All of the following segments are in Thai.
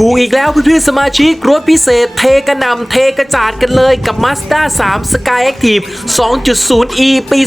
ถูกอีกแล้วเพื่อนๆสมาชิกรถพิเศษเทกระนำเทกระจาดกันเลยกับ Mazda 3 Sky Active 2.0e ปี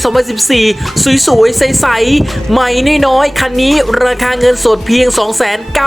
2014 สวยๆ ใสๆ ใหม่น้อยๆ คันนี้ราคาเงินสดเพียง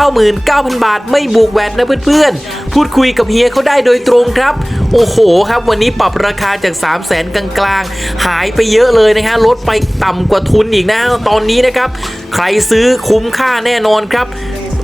299,000 บาท ไม่บวกแวตนะเพื่อนๆ พูดคุยกับเฮียเขาได้โดยตรงครับ โอ้โหครับ วันนี้ปรับราคาจาก 3 0 0 0 0 0กลางๆ หายไปเยอะเลยนะฮะลดไปต่ำกว่าทุนอีกนะ ตอนนี้นะครับ ใครซื้อคุ้มค่าแน่นอนครับ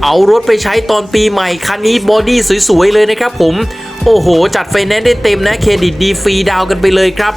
เอารถไปใช้ตอนปีใหม่ คันนี้บอดี้สวยๆ เลยนะครับผม โอ้โห จัดไฟแนนซ์ได้เต็มนะ เครดิตดีฟรีดาวกันไปเลยครับ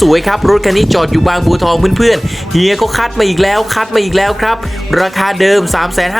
สวยๆ ครับ รถคันนี้จอดอยู่บางบัวทองเพื่อนๆ เฮียก็คัดมาอีกแล้ว คัดมาอีกแล้วครับ ราคาเดิม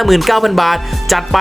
359,000 บาท จัดไป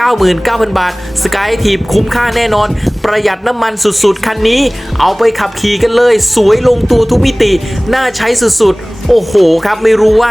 299,000 บาท สกายทีบคุ้มค่าแน่นอน ประหยัดน้ำมันสุดๆ คันนี้ เอาไปขับขี่กันเลย สวยลงตัวทุกมิติ น่าใช้สุดๆ โอ้โห ครับ ไม่รู้ว่า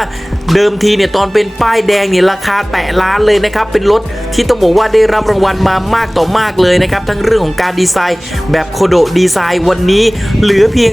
เดิมทีเนี่ยตอนเป็นป้ายแดงเนี่ยราคาแตะล้านเลยนะครับเป็นรถที่ต้องบอกว่าได้รับรางวัลมามากต่อมากเลยนะครับทั้งเรื่องของการดีไซน์ แบบโคโดดีไซน์วันนี้ เหลือเพียง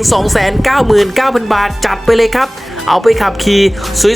299,000 บาทจัดไปเลยครับ เอาไปขับขี่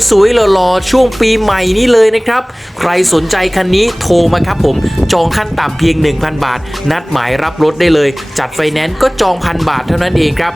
สวยๆหล่อๆช่วงปีใหม่นี้เลยนะครับ ใครสนใจคันนี้โทรมาครับผมจองขั้นต่ำเพียง 1,000 บาท นัดหมายรับรถได้เลย จัดไฟแนนซ์ก็จองพันบาทเท่านั้นเองครับ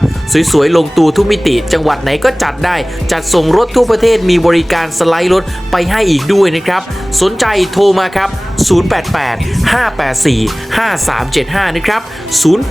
สวยๆ ลงตัวทุกมิติ จังหวัดไหนก็จัดได้ จัดส่งรถทั่วประเทศมีบริการสไลด์รถไปให้อีกด้วยนะครับ สนใจโทรมาครับ 088 584 5375 นะครับ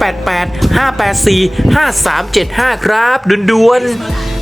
088 584 5375 ครับด่วนๆ